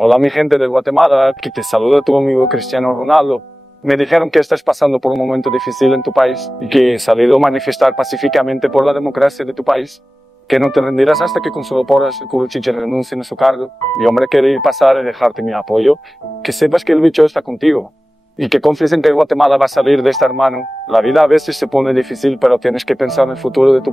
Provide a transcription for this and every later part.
Hola mi gente de Guatemala, que te saluda tu amigo Cristiano Ronaldo. Me dijeron que estás pasando por un momento difícil en tu país y que has salido a manifestar pacíficamente por la democracia de tu país. Que no te rendirás hasta que con solo porras el Curuchiche renuncie a su cargo. Y hombre, quería pasar y dejarte mi apoyo. Que sepas que el bicho está contigo. Y que confíes en que Guatemala va a salir de esta hermano. La vida a veces se pone difícil, pero tienes que pensar en el futuro de tu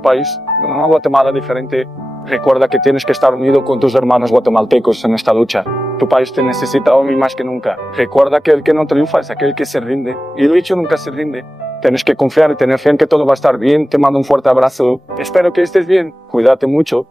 país. Una Guatemala diferente. Recuerda que tienes que estar unido con tus hermanos guatemaltecos en esta lucha. Tu país te necesita hoy más que nunca. Recuerda que el que no triunfa es aquel que se rinde. Y el bicho nunca se rinde. Tienes que confiar y tener fe en que todo va a estar bien. Te mando un fuerte abrazo. Espero que estés bien. Cuídate mucho.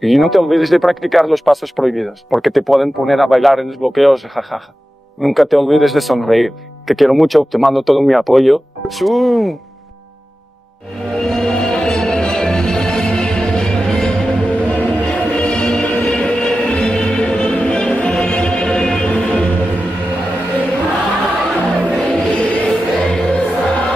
Y no te olvides de practicar los pasos prohibidos, porque te pueden poner a bailar en los bloqueos, jajaja. Nunca te olvides de sonreír. Te quiero mucho, te mando todo mi apoyo. ¡Zum!